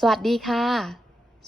สวัสดีค่ะ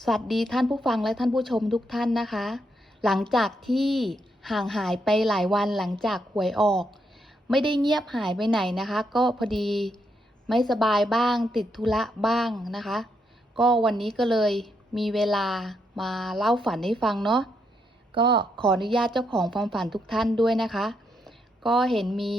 สวัสดีท่านผู้ฟังและท่านผู้ชมทุกท่านนะคะ หลังจากที่ห่างหายไปหลายวันหลังจากหวยออก ไม่ได้เงียบหายไปไหนนะคะ ก็พอดีไม่สบายบ้างติดธุระบ้างนะคะ ก็วันนี้ก็เลยมีเวลามาเล่าฝันให้ฟังเนาะก็ขออนุญาตเจ้าของความฝันทุกท่านด้วยนะคะ ก็เห็นมี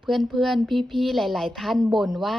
เพื่อนๆพี่ๆหลาย ๆ ท่านบ่นว่า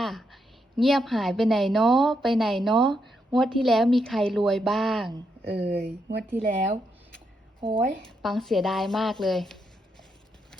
เงียบหายไปไหนเนาะไปไหนเนาะงวดที่แล้วมีใครรวยบ้าง เอ่ยงวดที่แล้วโอ้ยปังเสียดายมากเลย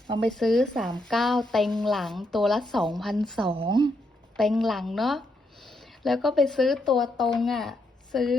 ปังไปซื้อสามเก้าเต็งหลังตัวละสองพันสองเต็งหลังเนาะแล้วก็ไปซื้อตัวตรงอะ่ะ ซื้อ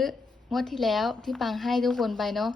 งวดที่แล้วที่ปังให้ทุกคนไปเนาะ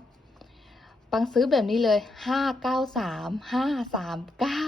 ปังซื้อแบบนี้เลยห้าเก้าสามห้าสามเก้า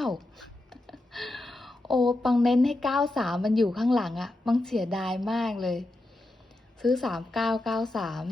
โอ้ปังเน้นให้เก้าสามมันอยู่ข้างหลังอะปังเสียดายมากเลย ซื้อสามเก้าเก้าสาม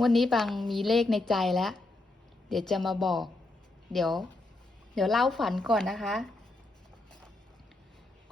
วันนี้ปังมีเลขในใจแล้ว เดี๋ยวจะมาบอก เดี๋ยว เดี๋ยวเล่าฝันก่อนนะคะ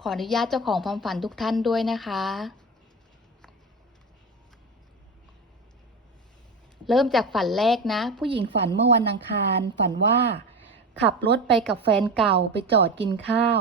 ขออนุญาตเจ้าของความฝันทุกท่านด้วยนะคะ เริ่มจากฝันแรกนะ ผู้หญิงฝันเมื่อวันอังคารฝันว่า ขับรถไปกับแฟนเก่าไปจอดกินข้าว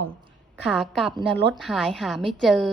ขากลับนะรถหายหาไม่เจอ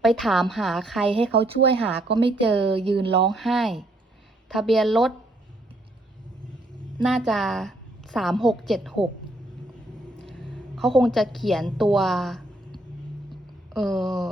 ไปถามหาใครให้เขาช่วยหาก็ไม่เจอ ยืนร้องไห้ ทะเบียนรถ น่าจะสามหกเจ็ดหกเขาคงจะเขียนตัวเออ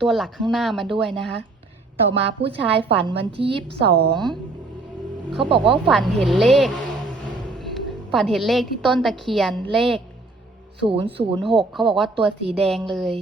ตัวหลักข้างหน้ามาด้วยนะคะ ต่อมาผู้ชายฝันวันที่ยี่สิบสองเขาบอกว่าฝันเห็นเลข ฝันเห็นเลขที่ต้นตะเคียนเลขศูนย์ศูนย์หกเขาบอกว่าตัวสีแดงเลย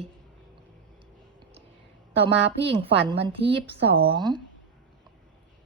ต่อมาพี่หญิงฝันวันที่ยี่สิบสอง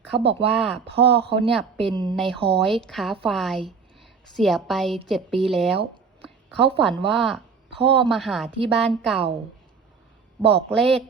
เขาบอกว่าพ่อเขาเนี่ยเป็นในฮ้อยค้าไฟเสียไปเจ็ดปีแล้ว เขาฝันว่าพ่อมาหาที่บ้านเก่า บอกเลข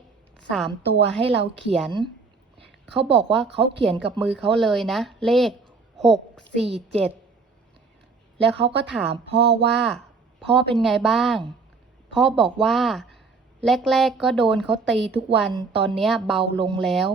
สามตัวให้เราเขียน เขาบอกว่าเขาเขียนกับมือเขาเลยนะ เลขหกสี่เจ็ด แล้วเขาก็ถามพ่อว่า พ่อเป็นไงบ้าง พ่อบอกว่า แรก ๆ ก็โดนเขาตีทุกวันตอนเนี้ยเบาลงแล้ว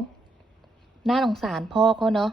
น่าสงสารพ่อเขาเนาะ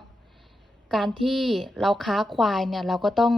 การที่เราค้าควายเนี่ยเราก็ต้อง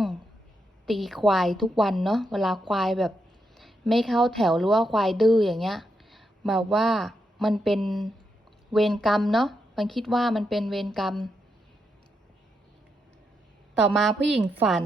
ตีควายทุกวันเนาะเวลาควายแบบ ไม่เข้าแถวหรือว่าควายดื้ออย่างเงี้ยแบบว่ามันเป็นเวรกรรมเนาะมันคิดว่ามันเป็นเวรกรรม ต่อมาผู้หญิงฝัน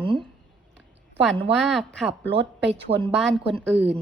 ฝันว่าขับรถไปชนบ้านคนอื่น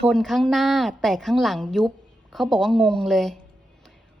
ชนข้างหน้าแต่ข้างหลังยุบ เขาบอกว่างงเลย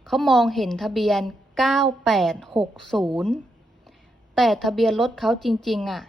เขามองเห็นทะเบียน 9860 แต่ทะเบียนรถเขาจริง ๆ อะ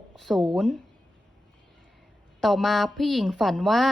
1860 ต่อมาผู้หญิงฝันว่า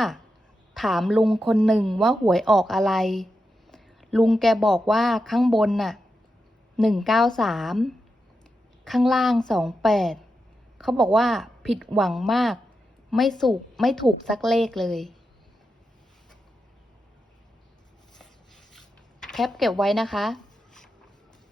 ถามลุงคนหนึ่งว่าหวยออกอะไร ลุงแกบอกว่าข้างบนน่ะหนึ่งเก้าสาม ข้างล่างสองแปดเขาบอกว่าผิดหวังมาก ไม่สุกไม่ถูกสักเลขเลย แคปเก็บไว้นะคะ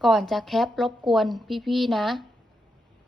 ก่อนจะแคปรบกวนพี่ๆนะ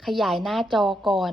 ขยายหน้าจอก่อน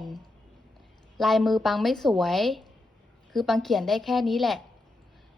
ลายมือปังไม่สวย คือปังเขียนได้แค่นี้แหละ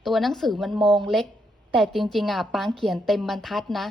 ตัวหนังสือมันมองเล็ก แต่จริงๆอะปังเขียนเต็มบรรทัดนะ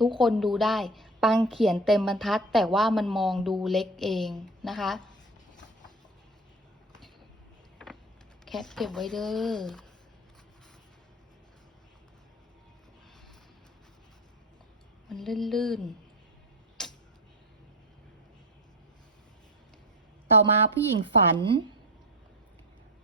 ทุกคนดูได้ ปังเขียนเต็มบรรทัด แต่ว่ามันมองดูเล็กเองนะคะ แคปเก็บไว้เด้อมันลื่นๆ ต่อมาผู้หญิงฝัน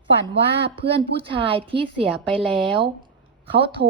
ฝันว่าเพื่อนผู้ชายที่เสียไปแล้ว เขาโทร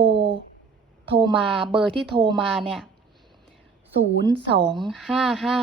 โทรมาเบอร์ที่โทรมาเนี่ย ศูนย์สองห้าห้า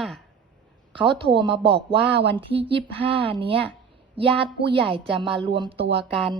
เขาโทรมาบอกว่าวันที่ยี่ห้าเนี้ย ญาติผู้ใหญ่จะมารวมตัวกัน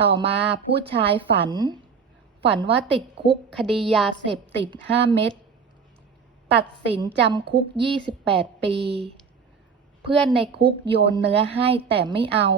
ต่อมาผู้ชายฝัน ฝันว่าติดคุกคดียาเสพติดห้าเม็ด ตัดสินจำคุก 28 ปี เพื่อนในคุกโยนเนื้อให้แต่ไม่เอา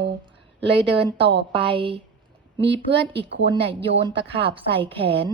เลยเดินต่อไป มีเพื่อนอีกคนเนี่ยโยนตะขาบใส่แขน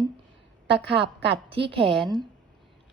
ะขาบกัดที่แขน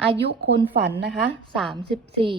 อายุคนฝันนะคะ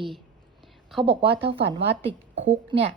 34เขาบอกว่าถ้าฝันว่าติดคุกเนี่ย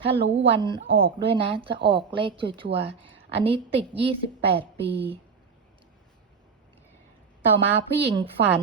ถ้ารู้วันออกด้วยนะ จะออกเลขชัวร์ๆอันนี้ติดยี่สิบแปดปี ต่อมาผู้หญิงฝัน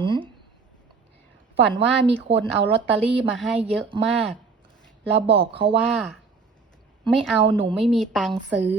ฝันว่ามีคนเอาลอตเตอรี่มาให้เยอะมาก แล้วบอกเขาว่า ไม่เอาหนูไม่มีตังค์ซื้อ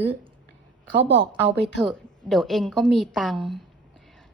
เขาบอกเอาไปเถอะเดี๋ยวเองก็มีตังค์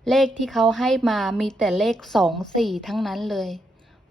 เลขที่เขาให้มามีแต่เลขสองสี่ทั้งนั้นเลย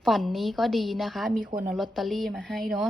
ฝันนี้ก็ดีนะคะ มีคนเอาลอตเตอรี่มาให้เนาะ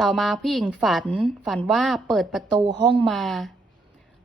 ต่อมาผู้หญิงฝันฝันว่าเปิดประตูห้องมา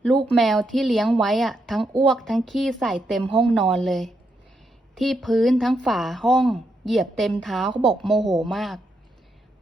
ลูกแมวที่เลี้ยงไว้อะทั้งอ้วกทั้งขี้ใส่เต็มห้องนอนเลย ที่พื้นทั้งฝาห้อง เหยียบเต็มเท้าเขาบอกโมโหมาก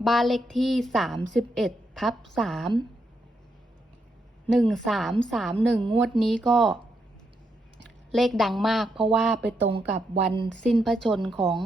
บ้านเลขที่สามสิบเอ็ดทับสามหนึ่งสามสามหนึ่งงวดนี้ก็ เลขดังมาก เพราะว่าไปตรงกับวันสิ้นพระชนของ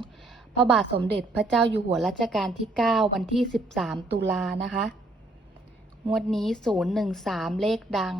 พระบาทสมเด็จพระเจ้าอยู่หัวรัชกาลที่ 9 วันที่ 13 ตุลานะคะ งวดนี้ 013 เลขดัง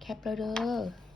แคปแล้วเด้อ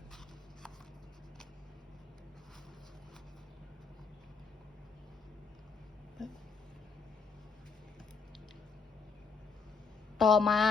ต่อมา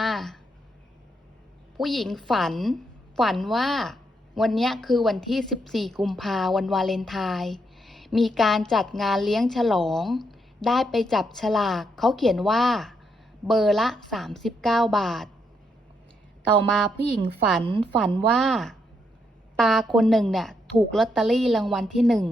ผู้หญิงฝัน ฝันว่า วันนี้คือวันที่ 14 กุมภาวันวาเลนไทน์มีการจัดงานเลี้ยงฉลอง ได้ไปจับฉลาก เขาเขียนว่า เบอร์ละ 39 บาท ต่อมาผู้หญิงฝันฝันว่า ตาคนหนึ่งเนี่ยถูกลอตเตอรี่รางวัลที่หนึ่ง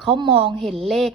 เขามองเห็นเลข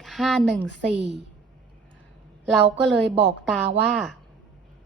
514 เราก็เลยบอกตาว่า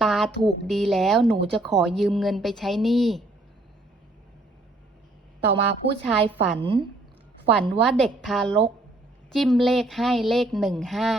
ตาถูกดีแล้วหนูจะขอยืมเงินไปใช้หนี้ ต่อมาผู้ชายฝัน ฝันว่าเด็กทารก จิ้มเลขให้เลขหนึ่งห้า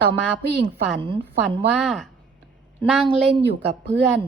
ต่อมาผู้หญิงฝัน ฝันว่า นั่งเล่นอยู่กับเพื่อน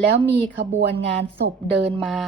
แล้วมีขบวนงานศพเดินมา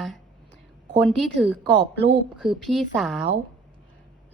คนที่ถือกรอบรูปคือพี่สาว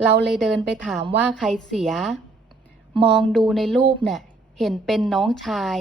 เราเลยเดินไปถามว่าใครเสีย มองดูในรูปเนี่ย เห็นเป็นน้องชาย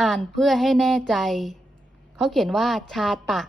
อ่านเพื่อให้แน่ใจ เขาเขียนว่าชาตะ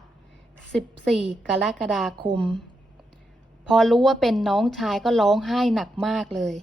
14 กรกฎาคม พอรู้ว่าเป็นน้องชายก็ร้องไห้หนักมากเลย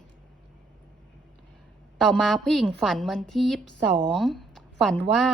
ต่อมาผู้หญิงฝันวันที่ 22 ฝันว่า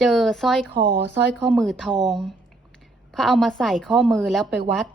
เจอสร้อยคอสร้อยข้อมือทองเขาเอามาใส่ข้อมือแล้วไปวัด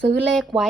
ซื้อเลขไว้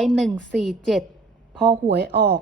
147 พอหวยออก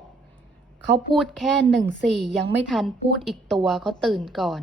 เขาพูดแค่หนึ่งสี่ยังไม่ทันพูดอีกตัวเขาตื่นก่อน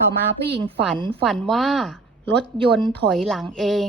ต่อมาผู้หญิงฝันฝันว่า รถยนต์ถอยหลังเอง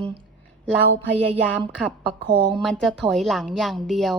เราพยายามขับประคองมันจะถอยหลังอย่างเดียว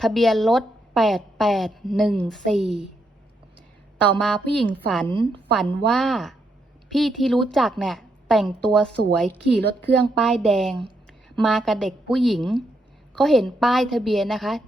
ทะเบียนรถ 8814 ต่อมาผู้หญิงฝัน ฝันว่า พี่ที่รู้จักเนี่ย แต่งตัวสวยขี่รถเครื่องป้ายแดง มากับเด็กผู้หญิงเขาเห็นป้ายทะเบียนนะคะ 144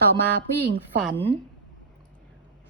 ต่อมาผู้หญิงฝัน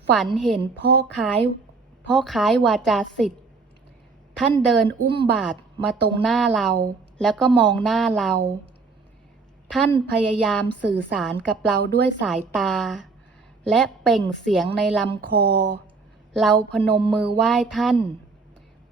ฝันเห็นพ่อค้ายพ่อค้ายวาจาสิทธิ์ ท่านเดินอุ้มบาทมาตรงหน้าเรา แล้วก็มองหน้าเรา ท่านพยายามสื่อสารกับเราด้วยสายตา และเป่งเสียงในลำคอ เราพนมมือไหว้ท่าน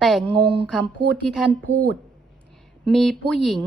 แต่งงคำพูดที่ท่านพูด มีผู้หญิง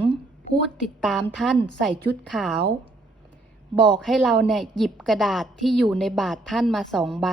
พูดติดตามท่านใส่ชุดขาว บอกให้เราเนี่ยหยิบกระดาษที่อยู่ในบาทท่านมาสองใบ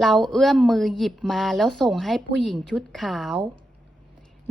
เราเอื้อมมือหยิบมาแล้วส่งให้ผู้หญิงชุดขาว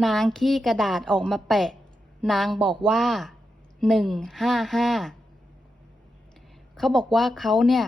นางขี้กระดาษออกมาแปะ นางบอกว่า หนึ่งห้าห้าเขาบอกว่าเขาเนี่ย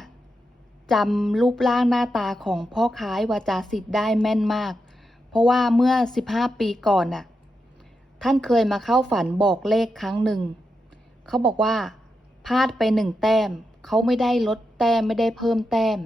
จำรูปร่างหน้าตาของพ่อค้ายวาจาสิทธิ์ได้แม่นมาก เพราะว่าเมื่อ 15 ปีก่อนน่ะ ท่านเคยมาเข้าฝันบอกเลขครั้งหนึ่ง เขาบอกว่าพลาดไปหนึ่งแต้ม เขาไม่ได้ลดแต้มไม่ได้เพิ่มแต้ม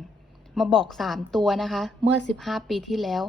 มาบอกสามตัวนะคะ เมื่อ 15 ปีที่แล้ว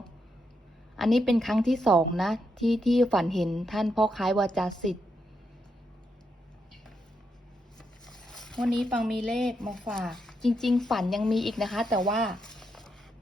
อันนี้เป็นครั้งที่สองนะ ที่ที่ฝันเห็นท่านพ่อค้ายวาจาสิทธิ์ วันนี้ฟังมีเลขมาฝาก จริง ๆ ฝันยังมีอีกนะคะ แต่ว่า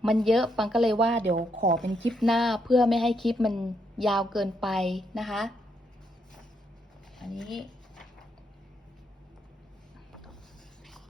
มันเยอะปังก็เลยว่าเดี๋ยวขอเป็นคลิปหน้าเพื่อไม่ให้คลิปมันยาวเกินไปนะคะ อันนี้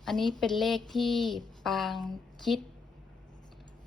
อันนี้เป็นเลขที่ปางคิด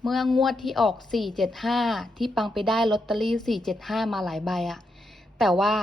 เมื่องวดที่ออก 475 ที่ปังไปได้ลอตเตอรี่ 475 มาหลายใบอะแต่ว่า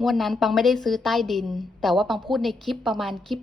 งวดนั้นปังไม่ได้ซื้อใต้ดิน แต่ว่าปังพูดในคลิปประมาณคลิป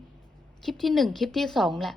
คลิปที่หนึ่งคลิปที่สองแหละ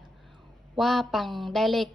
ว่าปังได้เลข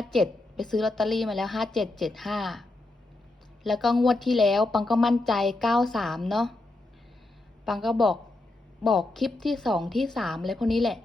57ไปซื้อลอตเตอรี่มาแล้ว5775แล้วก็งวดที่แล้ว ปังก็มั่นใจ93เนาะปังก็บอกบอกคลิปที่สองที่สามอะไรพวกนี้แหละ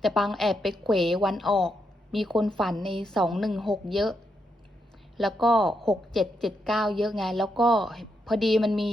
แต่ปังแอบไปเขววันออก มีคนฝันในสองหนึ่งหกเยอะ แล้วก็หกเจ็ดเจ็ดเก้าเยอะไงแล้วก็ พอดีมันมี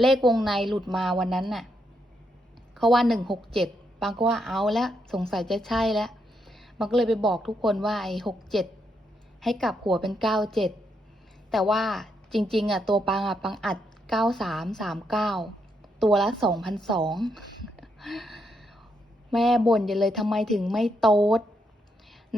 เลขวงในหลุดมาวันนั้นน่ะ เขาว่าหนึ่งหกเจ็ดปังก็ว่าเอาแล้วสงสัยจะใช่แล้วปังก็เลยไปบอกทุกคนว่าไอ้หกเจ็ดให้กลับหัวเป็นเก้าเจ็ดแต่ว่าจริง ๆอะตัวปังอะปังอัดเก้าสามสามเก้าตัวละสองพันสองแม่บ่นอย่าเลยทำไมถึงไม่โต๊ด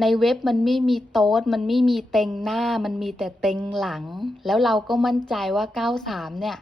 ในเว็บมันไม่มีโต๊ดมันไม่มีเต็งหน้า มันมีแต่เต็งหลัง แล้วเราก็มั่นใจว่าเก้าสามเนี่ย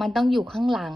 มันต้องอยู่ข้างหลัง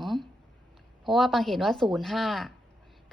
เพราะว่าปังเห็นว่าศูนย์ห้า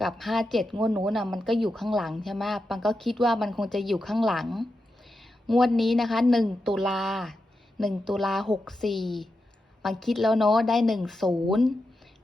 กับห้าเจ็ดงวดนู้นอะมันก็อยู่ข้างหลังใช่ไหมปังก็คิดว่ามันคงจะอยู่ข้างหลัง งวดนี้นะคะหนึ่งตุลาหนึ่งตุลาหกสี่ปังคิดแล้วเนาะได้หนึ่งศูนย์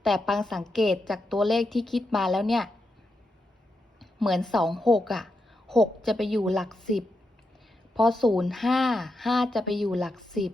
แต่ปังสังเกตจากตัวเลขที่คิดมาแล้วเนี่ย เหมือนสองหกอะ หกจะไปอยู่หลักสิบพอศูนย์ห้าห้าจะไปอยู่หลักสิบ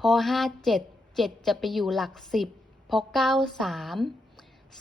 พอห้าเจ็ดเจ็ดจะไปอยู่หลักสิบพอเก้าสาม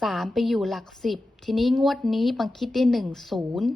สามไปอยู่หลักสิบทีนี้งวดนี้ปังคิดได้หนึ่งศูนย์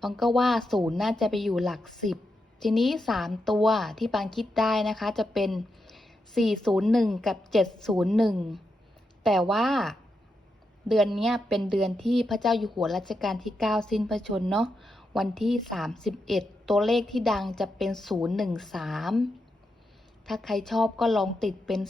ปังก็ว่าศูนย์น่าจะไปอยู่หลักสิบทีนี้สามตัวที่ปังคิดได้นะคะจะเป็นสี่ศูนย์หนึ่งกับเจ็ดศูนย์หนึ่งแต่ว่าเดือนนี้เป็นเดือนที่พระเจ้าอยู่หัวรัชกาลที่ 9 สิ้นพระชน เนาะ วันที่ 31 ตัวเลขที่ดังจะเป็น 013 ถ้าใครชอบก็ลองติดเป็น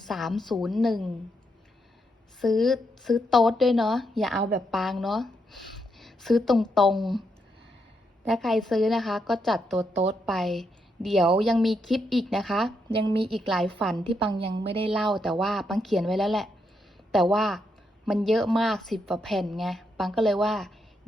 301 ซื้อซื้อโต๊ดด้วยเนาะอย่าเอาแบบปางเนาะซื้อตรงๆ ถ้าใครซื้อนะคะก็จัดตัวโต๊ดไป เดี๋ยวยังมีคลิปอีกนะคะ ยังมีอีกหลายฝันที่ปังยังไม่ได้เล่า แต่ว่าปังเขียนไว้แล้วแหละ แต่ว่ามันเยอะมากสิบกว่าแผ่นไง ปังก็เลยว่า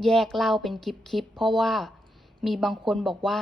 แยกเล่าเป็นคลิปคลิปเพราะว่า มีบางคนบอกว่า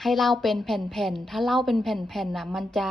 ให้เล่าเป็นแผ่นๆ ถ้าเล่าเป็นแผ่นๆน่ะ มันจะ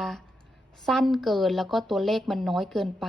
สั้นเกินแล้วก็ตัวเลขมันน้อยเกินไป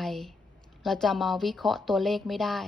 เราจะมาวิเคราะห์ตัวเลขไม่ได้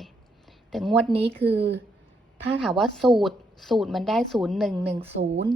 แต่งวดนี้คือ ถ้าถามว่าสูตรสูตรมันได้ศูนย์หนึ่งหนึ่งศูนย์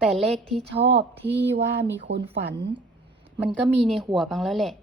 แต่เลขที่ชอบที่ว่ามีคนฝัน มันก็มีในหัวบางแล้วแหละ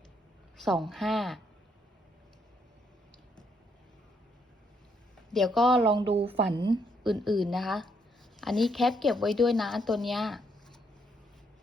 สองห้าเดี๋ยวก็ลองดูฝันอื่นๆนะคะ อันนี้แคปเก็บไว้ด้วยนะตัวเนี้ย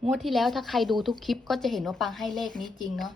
งวดที่แล้วถ้าใครดูทุกคลิปก็จะเห็นว่าปังให้เลขนี้จริงเนาะ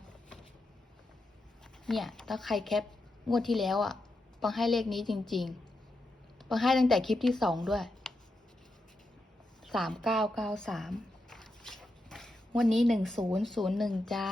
เนี่ย ถ้าใครแคปงวดที่แล้วอะ่ะ ปังให้เลขนี้จริง ๆ ปังให้ตั้งแต่คลิปที่สองด้วยสามเก้าเก้าสามวันนี้หนึ่งศูนย์ศูนย์หนึ่งจ้า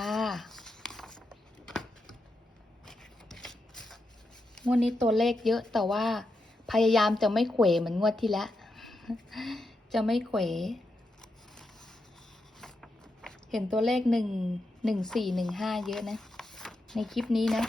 งวดนี้ตัวเลขเยอะแต่ว่าพยายามจะไม่เขวเหมือนงวดที่แล้ว จะไม่เขวเห็นตัวเลขหนึ่งหนึ่งสี่หนึ่งห้าเยอะนะ ในคลิปนี้นะ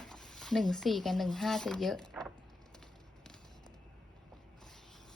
หนึ่งสี่กับหนึ่งห้าจะเยอะ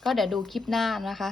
ก็เดี๋ยวดูคลิปหน้านะคะ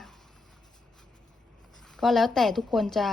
ก็แล้วแต่ทุกคนจะ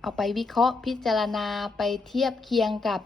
เอาไปวิเคราะห์พิจารณาไปเทียบเคียงกับ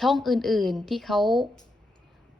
ช่องอื่นๆที่เขา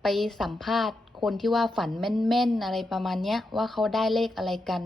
ไปสัมภาษณ์ คนที่ว่าฝันแม่นๆอะไรประมาณเนี้ยว่าเขาได้เลขอะไรกัน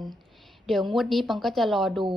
เดี๋ยวงวดนี้ปังก็จะรอดู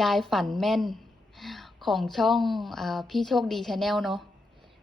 ยายฝันแม่น ของช่องอพี่โชคดีชาแนลเนาะ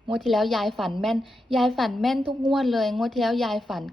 งวดที่แล้วยายฝันแม่น ยายฝันแม่นทุกงวดเลย งวดที่แล้วยายฝัน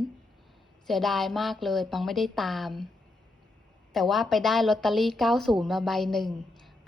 990 เสียดายมากเลย ปังไม่ได้ตาม แต่ว่าไปได้ลอตเตอรี่ 90 มาใบหนึ่ง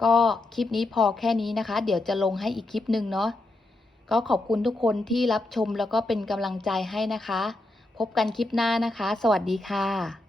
ก็คลิปนี้พอแค่นี้นะคะ เดี๋ยวจะลงให้อีกคลิปหนึ่งเนาะ ก็ขอบคุณทุกคนที่รับชมแล้วก็เป็นกำลังใจให้นะคะ พบกันคลิปหน้านะคะ สวัสดีค่ะ